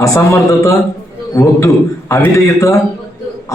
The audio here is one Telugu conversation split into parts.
అసమర్థత వద్దు అవిధేయత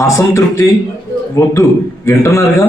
అసంతృప్తి వద్దు. వింటున్నారుగా?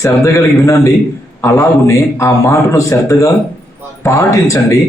శ్రద్ధ కలిగి వినండి. అలాగునే ఆ మాటను శ్రద్ధగా పాటించండి.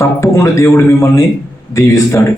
తప్పకుండా దేవుడు మిమ్మల్ని దీవిస్తాడు.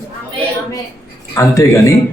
అంతేగాని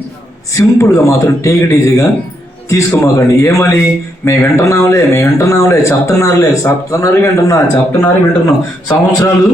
సింపుల్గా మాత్రం టేక్ ఈజీగా తీసుకోమాకండి. ఏమని? మేము వింటున్నాంలే మేము వింటున్నాంలే చెప్తున్నారులే చెప్తున్నారు వింటున్నా చెప్తున్నారు వింటున్నాం. సంవత్సరాలు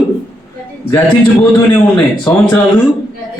గతించిపోతూనే ఉన్నాయి. సంవత్సరాలు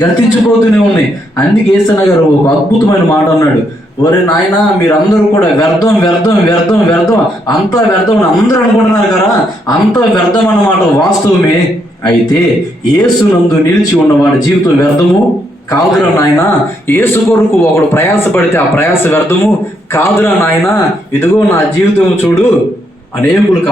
గతించిపోతూనే ఉన్నాయి. అందుకే ఏసన్న గారు ఒక అద్భుతమైన మాట అన్నాడు. ఒరే నాయన మీరందరూ కూడా వ్యర్థం వ్యర్థం వ్యర్థం వ్యర్థం. అంతా వ్యర్థం అని అందరూ అనుకుంటున్నారు కదా. అంతా వ్యర్థం అన్నమాట వాస్తవమే. అయితే ఏసునందు నిలిచి ఉన్నవాడి జీవితం వ్యర్థము? కాదురా నాయన. ఏసు కొరకు ఒకడు ప్రయాసపడితే ఆ ప్రయాస వ్యర్థము? కాదురా నాయన. ఇదిగో నా జీవితం చూడు. అనేకులకు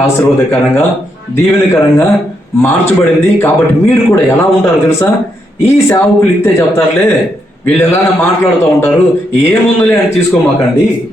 ఆశీర్వాదకరంగా దీవెనకరంగా మార్చబడింది. కాబట్టి మీరు కూడా ఎలా ఉంటారో తెలుసా? ఈ సేవకులు ఇంతే చెప్తారులే. వీళ్ళు ఎలానే మాట్లాడుతూ ఉంటారు. ఏముందులే అని తీసుకోమాకండి.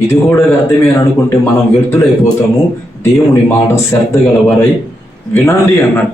ఇది కూడా వ్యర్థమే అని అనుకుంటే మనం వ్యర్థులైపోతాము. దేవుని మాట శ్రద్ధ గలవారై వినండి అన్నాడు.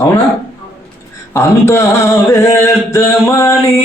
అవునా? అంత వ్యర్థమని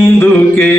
అందుకే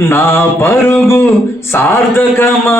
నా పరుగు సార్థకమాయనే?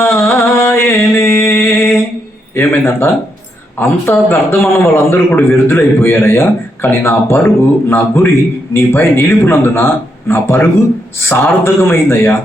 ఏమైందంట? అంతా వ్యర్థమన్న వాళ్ళందరూ కూడా వ్యర్థులైపోయారయ్యా కానీ నా పరుగు నా గురి నీపై నిలిపినందున నా పరుగు సార్థకమైందయ్యా.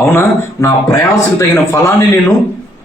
అవునా? నా ప్రయాసకు తగిన ఫలాన్ని నేను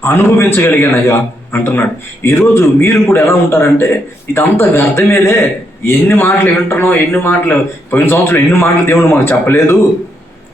అనుభవించగలిగానయ్యా. అంటున్నాడు. ఈరోజు మీరు కూడా ఎలా ఉంటారంటే ఇదంతా వ్యర్థమేలే. ఎన్ని మాటలు వింటున్నాం ఎన్ని మాటలు పోయిన సంవత్సరం ఎన్ని మాటలు దేవుడు మాకు చెప్పలేదు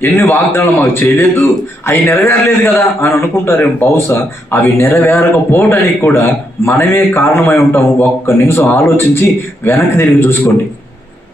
ఎన్ని వాగ్దానాలు మాకు చేయలేదు అవి నెరవేరలేదు కదా అని అనుకుంటారేమో బహుశా అవి నెరవేరకపోవడానికి కూడా మనమే కారణమై ఉంటాము. ఒక్క నిమిషం ఆలోచించి వెనక్కి తిరిగి చూసుకోండి.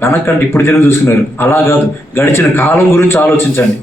వెనక్కంటే ఇప్పుడు తిరిగి చూసుకున్నారు. అలా కాదు. గడిచిన కాలం గురించి ఆలోచించండి.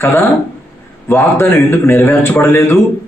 కదా? వాగ్దానం ఎందుకు నెరవేర్చబడలేదు?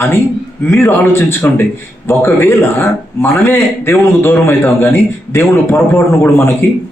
అని మీరు ఆలోచించుకోండి. ఒకవేళ మనమే దేవునికి దూరం అవుతాం కానీ దేవుడు పొరపాటును కూడా మనకి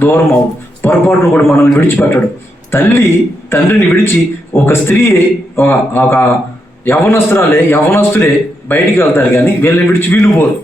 దూరం అవు పొరపాటును కూడా మనల్ని విడిచిపెట్టడు. తల్లి తండ్రిని విడిచి ఒక స్త్రీ ఒక- ఒక యవనస్త్రాలే యవనస్తులే బయటికి వెళ్తారు కానీ వీళ్ళని విడిచి వీళ్ళు పోరు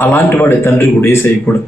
అలాంటి వాడే తండ్రి కూడా ఏసై కూడా.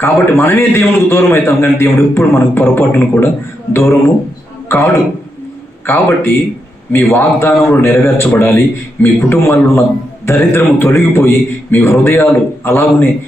కాబట్టి మనమే దేవునికి దూరం అవుతాం కానీ దేవుడు ఎప్పుడు మనకు పొరపాటును కూడా దూరము కాడు. కాబట్టి మీ వాగ్దానములు నెరవేర్చబడాలి. మీ కుటుంబాల్లో ఉన్న దరిద్రము తొలగిపోయి మీ హృదయాలు అలాగనే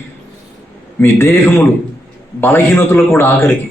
మీ దేహములు బలహీనతలు కూడా ఆఖరికి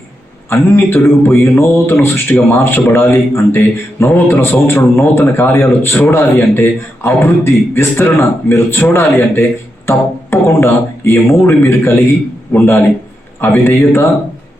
అన్ని తొలగిపోయి నూతన సృష్టిగా మార్చబడాలి అంటే నూతన సంవత్సరం నూతన కార్యాలు చూడాలి అంటే అభివృద్ధి విస్తరణ మీరు చూడాలి అంటే తప్పకుండా ఈ మూడు మీరు కలిగి ఉండాలి. అవిధేయత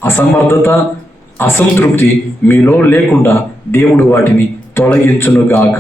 అసమర్థత అసంతృప్తి మీలో లేకుండా దేవుడు వాటిని తొలగించునుగాక.